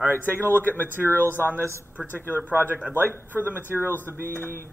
All right, taking a look at materials on this particular project. I'd like for the materials to be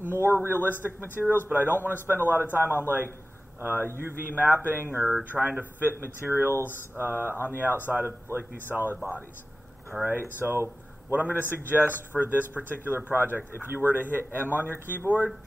more realistic materials, but I don't want to spend a lot of time on like uh, UV mapping or trying to fit materials uh, on the outside of like these solid bodies. All right, so what I'm going to suggest for this particular project, if you were to hit M on your keyboard,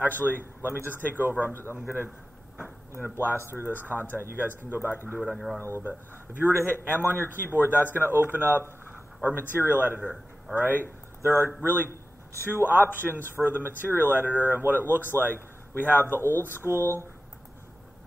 actually, let me just take over. I'm, I'm going to I'm going to blast through this content. You guys can go back and do it on your own a little bit. If you were to hit M on your keyboard, that's going to open up our material editor. All right. There are really two options for the material editor and what it looks like. We have the old school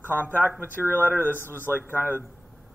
compact material editor. This was like kind of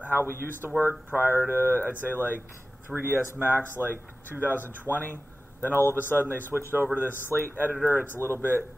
how we used to work prior to, I'd say, like 3ds Max, like 2020. Then all of a sudden they switched over to this slate editor. It's a little bit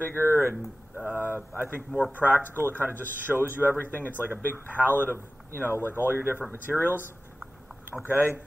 bigger and uh, I think more practical. It kind of just shows you everything. It's like a big palette of, you know, like all your different materials. Okay.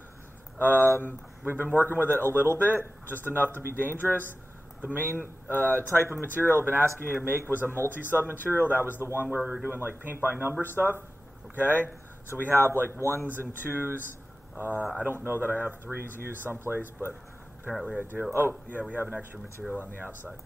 Um, we've been working with it a little bit, just enough to be dangerous. The main uh, type of material I've been asking you to make was a multi-sub material. That was the one where we were doing like paint by number stuff. Okay. So we have like ones and twos. Uh, I don't know that I have threes used someplace, but apparently I do. Oh, yeah, we have an extra material on the outside.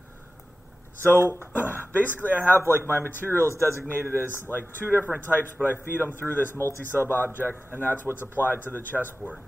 So basically I have like my materials designated as like two different types, but I feed them through this multi-sub object, and that's what's applied to the chessboard.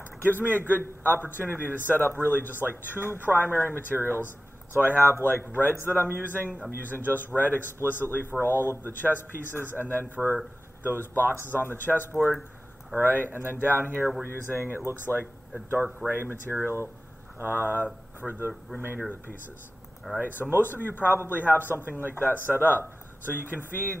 It gives me a good opportunity to set up really just like two primary materials. So I have like reds that I'm using. I'm using just red explicitly for all of the chess pieces, and then for those boxes on the chessboard. All right, and then down here we're using, it looks like a dark gray material uh, for the remainder of the pieces. All right, so most of you probably have something like that set up. So you can feed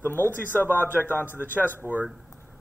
the multi-sub object onto the chessboard,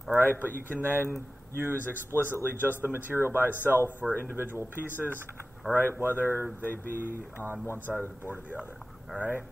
all right, but you can then use explicitly just the material by itself for individual pieces, all right, whether they be on one side of the board or the other, all right.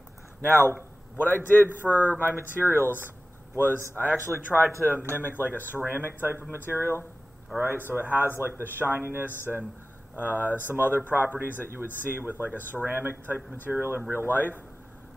Now, what I did for my materials was I actually tried to mimic like a ceramic type of material, all right, so it has like the shininess and uh, some other properties that you would see with like a ceramic type material in real life.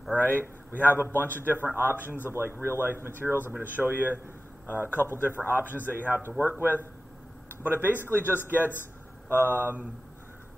All right, we have a bunch of different options of like real life materials. I'm going to show you uh, a couple different options that you have to work with, but it basically just gets um,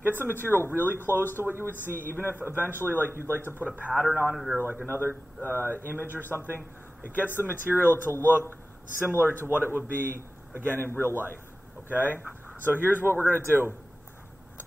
gets the material really close to what you would see, even if eventually like you'd like to put a pattern on it or like another uh, image or something. It gets the material to look similar to what it would be again in real life. Okay, so here's what we're going to do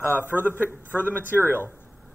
uh, for the for the material,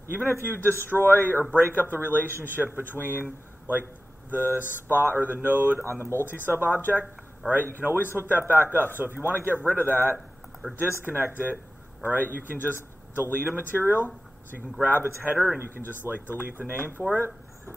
even if you destroy or break up the relationship between like the spot or the node on the multi-sub object, all right, you can always hook that back up. So if you want to get rid of that or disconnect it, all right, you can just delete a material. So you can grab its header and you can just like delete the name for it.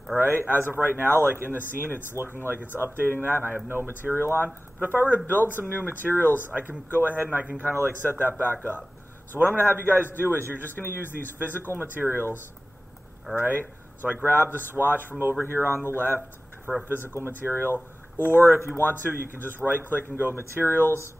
All right, as of right now, like in the scene, it's looking like it's updating that and I have no material on. But if I were to build some new materials, I can go ahead and I can kind of like set that back up. So what I'm going to have you guys do is you're just going to use these physical materials, all right? So I grab the swatch from over here on the left for a physical material, or if you want to, you can just right-click and go Materials.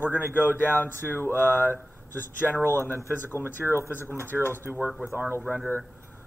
We're going to go down to uh, just General and then Physical Material. Physical Materials do work with Arnold Render,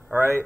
all right?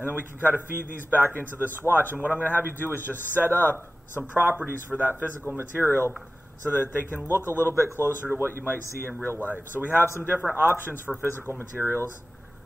And then we can kind of feed these back into the swatch. And what I'm going to have you do is just set up some properties for that physical material so that they can look a little bit closer to what you might see in real life. So we have some different options for physical materials.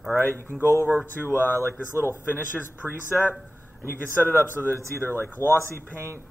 All right, you can go over to uh, like this little finishes preset, and you can set it up so that it's either like glossy paint,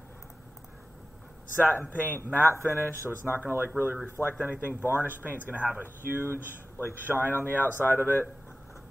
satin paint, matte finish, so it's not going to like really reflect anything. Varnish paint is going to have a huge like shine on the outside of it.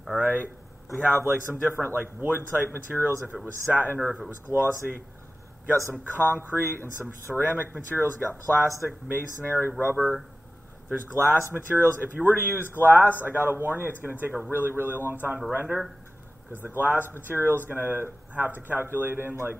All right, we have like some different like wood type materials if it was satin or if it was glossy. You got some concrete and some ceramic materials. You got plastic, masonry, rubber. There's glass materials. If you were to use glass, I got to warn you, it's to take a really, really long time to render because the glass material is to have to calculate in like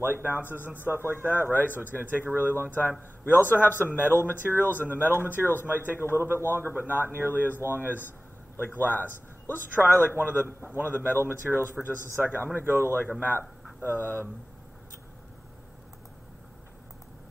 light bounces and stuff like that, right? So it's to take a really long time. We also have some metal materials, and the metal materials might take a little bit longer, but not nearly as long as like glass. Let's try like one of the one of the metal materials for just a second. I'm to go to like a map um,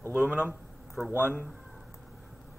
aluminum for one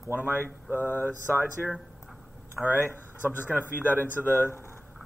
one of my uh, sides here. All right, so I'm just going to feed that into the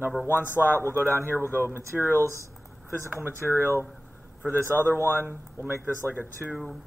number one slot. We'll go down here. We'll go materials, physical material. For this other one, we'll make this like a two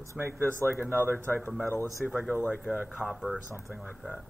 Let's make this like another type of metal. Let's see if I go like uh, copper or something like that.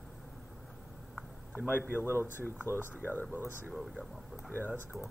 It might be a little too close together, but let's see what we got. Yeah, that's cool.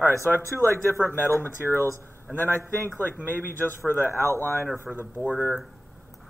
All right, so I have two like different metal materials, and then I think like maybe just for the outline or for the border,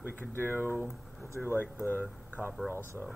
we could do we'll do like the copper also.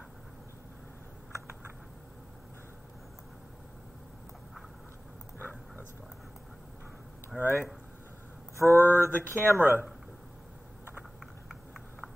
Yeah, that's fine. All right. For the camera,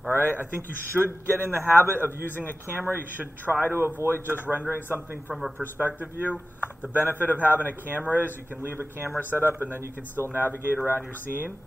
all right, I think you should get in the habit of using a camera. You should try to avoid just rendering something from a perspective view. The benefit of having a camera is you can leave a camera set up and then you can still navigate around your scene.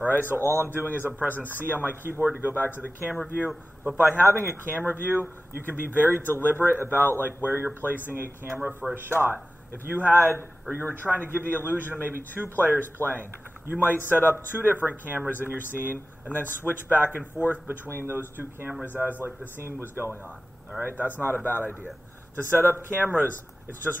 All right, so all I'm doing is I'm pressing C on my keyboard to go back to the camera view. But by having a camera view, you can be very deliberate about like where you're placing a camera for a shot. If you had, or you were trying to give the illusion of maybe two players playing, you might set up two different cameras in your scene and then switch back and forth between those two cameras as like the scene was going on. All right, that's not a bad idea. To set up cameras, it's just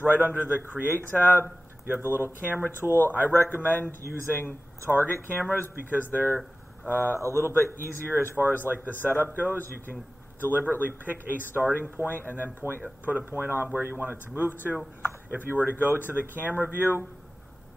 right under the Create tab. You have the little camera tool. I recommend using target cameras because they're uh, a little bit easier as far as like the setup goes. You can deliberately pick a starting point and then point put a point on where you want it to move to. If you were to go to the camera view,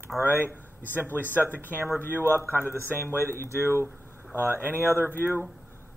all right, you simply set the camera view up kind of the same way that you do uh, any other view.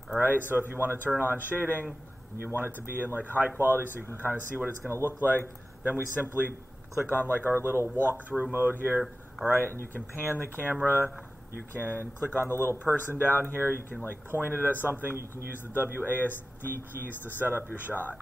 All right, so if you want to turn on shading and you want it to be in like high quality so you can kind of see what it's going to look like, then we simply click on like our little walkthrough mode here. All right, and you can pan the camera. You can click on the little person down here. You can like point it at something. You can use the WASD keys to set up your shot.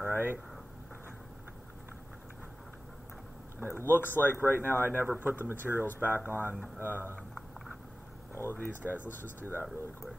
All right. And it looks like right now I never put the materials back on uh, all of these guys. Let's just do that really quick.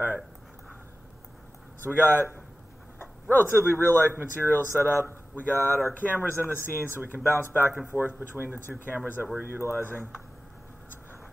All right. So we got relatively real life material set up. We got our cameras in the scene so we can bounce back and forth between the two cameras that we're utilizing.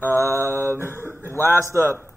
Um, last up,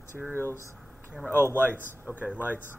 materials, camera. Oh, lights. Okay, lights.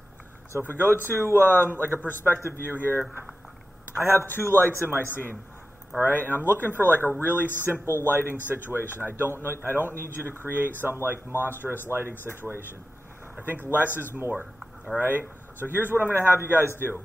So if we go to um, like a perspective view here, I have two lights in my scene. All right, and I'm looking for like a really simple lighting situation. I don't know, I don't need you to create some like monstrous lighting situation. I think less is more. All right. So here's what I'm to have you guys do.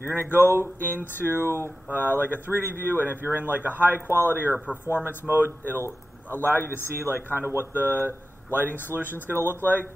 You're to go into uh, like a 3D view, and if you're in like a high quality or a performance mode, it'll allow you to see like kind of what the lighting solution is to look like.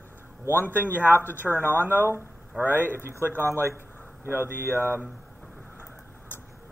One thing you have to turn on though, all right, if you click on like, you know, the um,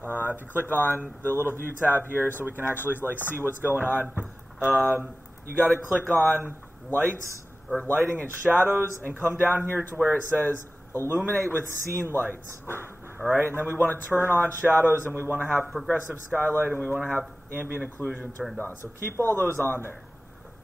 uh, if you click on the little view tab here so we can actually like see what's going on, um, you got to click on lights or lighting and shadows and come down here to where it says illuminate with scene lights. All right, and then we want to turn on shadows and we want to have progressive skylight and we want to have ambient occlusion turned on. So keep all those on there.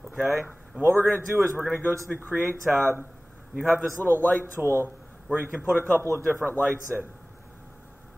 Okay? And what we're going to do is we're going to go to the create tab. You have this little light tool where you can put a couple of different lights in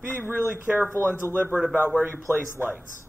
be really careful and deliberate about where you place lights.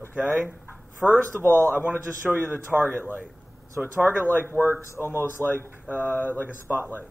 Okay? First of all, I want to just show you the target light. So a target light works almost like uh, like a spotlight.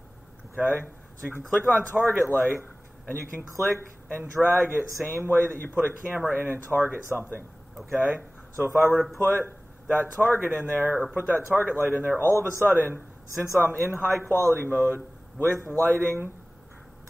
Okay? So you can click on target light and you can click and drag it same way that you put a camera in and target something. Okay? So if I were to put that target in there or put that target light in there, all of a sudden, since I'm in high quality mode with lighting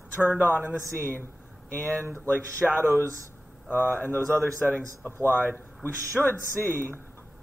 turned on in the scene, and like shadows uh, and those other settings applied, we should see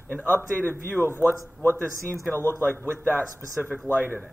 an updated view of what's, what this scene's going to look like with that specific light in it.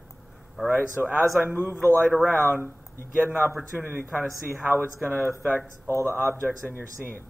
All right, so as I move the light around, you get an opportunity to kind of see how it's going to affect all the objects in your scene.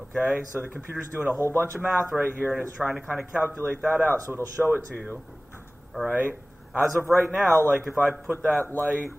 Okay, so the computer's doing a whole bunch of math right here, and it's trying to kind of calculate that out, so it'll show it to you. All right, as of right now, like if I put that light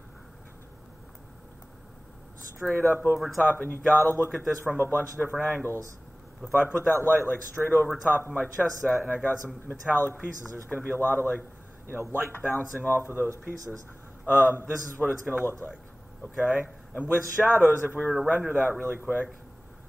straight up over top, and you got to look at this from a bunch of different angles. But If I put that light like straight over top of my chess set, and I got some metallic pieces, there's going to be a lot of like, you know, light bouncing off of those pieces. Um, this is what it's going to look like. Okay, and with shadows, if we were to render that really quick,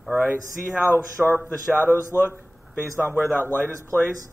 All right, see how sharp the shadows look based on where that light is placed.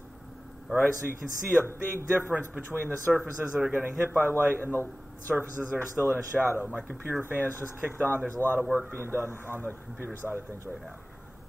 All right, so you can see a big difference between the surfaces that are getting hit by light and the surfaces that are still in a shadow. My computer fan is just kicked on. There's a lot of work being done on the computer side of things right now.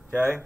Okay?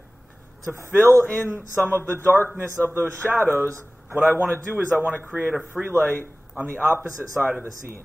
To fill in some of the darkness of those shadows, what I want to do is I want to create a free light on the opposite side of the scene.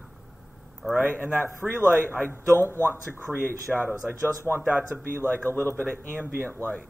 All right? And that free light, I don't want to create shadows. I just want that to be like a little bit of ambient light.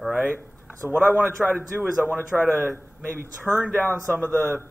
All right? So what I want to try to do is I want to try to maybe turn down some of the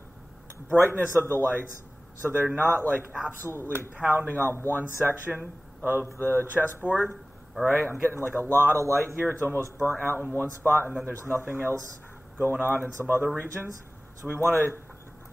brightness of the lights so they're not like absolutely pounding on one section of the chessboard. All right, I'm getting like a lot of light here. It's almost burnt out in one spot, and then there's nothing else going on in some other regions. So we want to,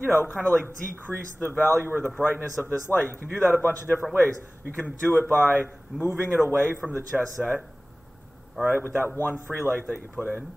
you know, kind of like decrease the value or the brightness of this light. You can do that a bunch of different ways. You can do it by moving it away from the chess set, all right, with that one free light that you put in.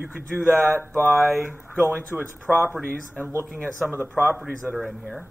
You could do that by going to its properties and looking at some of the properties that are in here.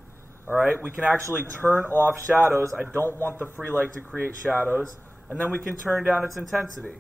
All right, we can actually turn off shadows. I don't want the free light to create shadows and then we can turn down its intensity.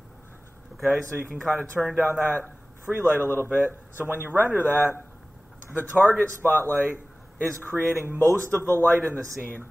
Okay, so you can kind of turn down that free light a little bit. So when you render that, the target spotlight is creating most of the light in the scene.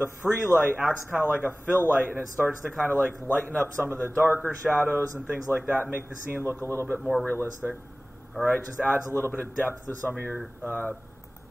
The free light acts kind of like a fill light and it starts to kind of like lighten up some of the darker shadows and things like that, make the scene look a little bit more realistic. All right, just adds a little bit of depth to some of your uh,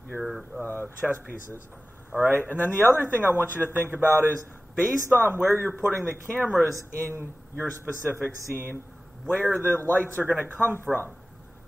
your uh, chess pieces. All right, and then the other thing I want you to think about is based on where you're putting the cameras in your specific scene, where the lights are going to come from.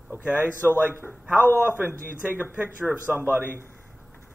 Okay, so like, how often do you take a picture of somebody?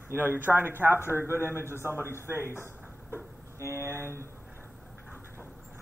You know, you're trying to capture a good image of somebody's face, and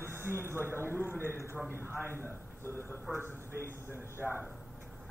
the scene's like illuminated from behind them, so that the person's face is in a shadow.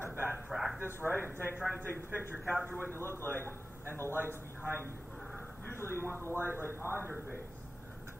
Not bad practice, right? Take, trying to take a picture, capture what you look like, and the light's behind you. Usually, you want the light like on your face.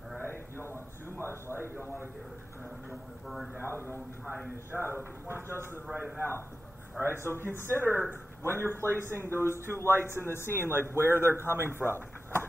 All right, you don't want too much light. You don't want to get, you, know, you don't want to burn out. You don't want to be hiding in the shadow. You want just the right amount. All right, so consider when you're placing those two lights in the scene, like where they're coming from.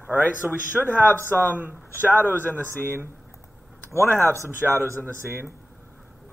All right, so we should have some shadows in the scene. Want to have some shadows in the scene.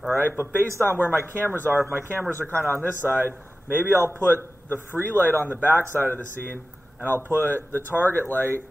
All right, but based on where my cameras are, if my cameras are kind of on this side, maybe I'll put the free light on the back side of the scene, and I'll put the target light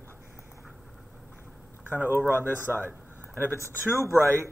kind of over on this side. And if it's too bright,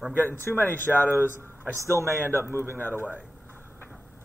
or I'm getting too many shadows, I still may end up moving that away.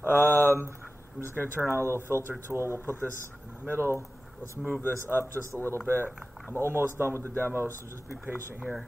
Um, I'm just going to turn on a little filter tool. We'll put this in the middle. Let's move this up just a little bit. I'm almost done with the demo, so just be patient here.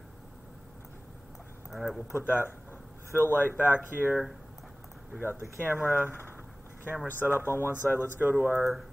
All right, we'll put that fill light back here. We got the camera, camera set up on one side. Let's go to our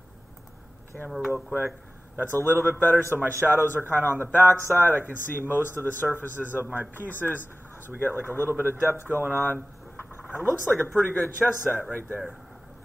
camera real quick. That's a little bit better, so my shadows are kind of on the back side. I can see most of the surfaces of my pieces, so we get like a little bit of depth going on. It looks like a pretty good chess set right there.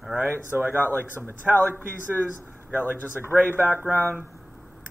All right, so I got like some metallic pieces, I got like just a gray background.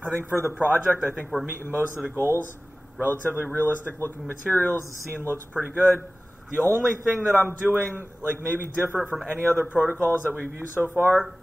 I think for the project, I think we're meeting most of the goals. Relatively realistic looking materials, the scene looks pretty good. The only thing that I'm doing, like maybe different from any other protocols that we've used so far,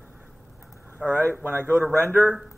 all right, when I go to render,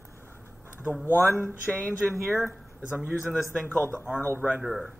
the one change in here is I'm using this thing called the Arnold Renderer.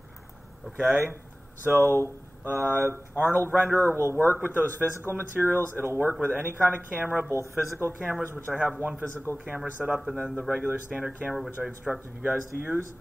Okay? So uh, Arnold Renderer will work with those physical materials. It'll work with any kind of camera, both physical cameras, which I have one physical camera set up, and then the regular standard camera, which I instructed you guys to use.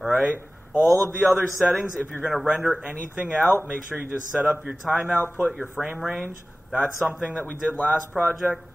All right? All of the other settings, if you're going to render anything out, make sure you just set up your time output, your frame range. That's something that we did last project.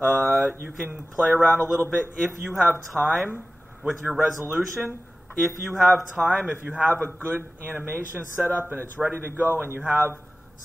Uh, you can play around a little bit if you have time with your resolution. If you have time, if you have a good animation set up and it's ready to go and you have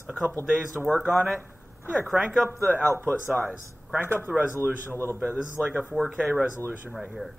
a couple days to work on it, yeah, crank up the output size. Crank up the resolution a little bit. This is like a 4K resolution right here.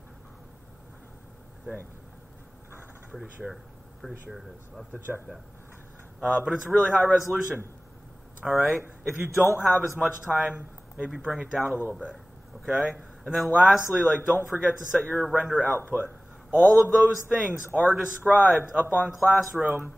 I think. Pretty sure. Pretty sure it is. I'll have to check that. Uh, but it's really high resolution. All right? If you don't have as much time maybe bring it down a little bit. Okay? And then lastly, like don't forget to set your render output. All of those things are described up on Classroom.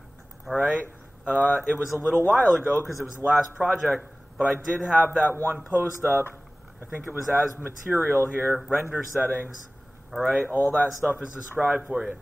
All right? Uh, it was a little while ago because it was the last project, but I did have that one post up. I think it was as material here, render settings. All right? All that stuff is described for you.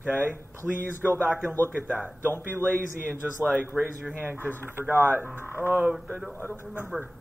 Okay? Please go back and look at that. Don't be lazy and just like raise your hand because you forgot and oh I don't I don't remember.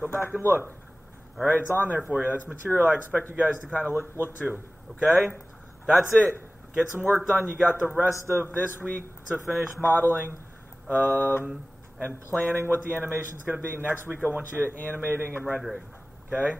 Go back and look. All right, it's on there for you. That's material I expect you guys to kind of look look to. Okay? That's it. Get some work done. You got the rest of this week to finish modeling um, and planning what the animation is going to be. Next week, I want you animating and rendering. Okay?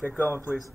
Get going, please.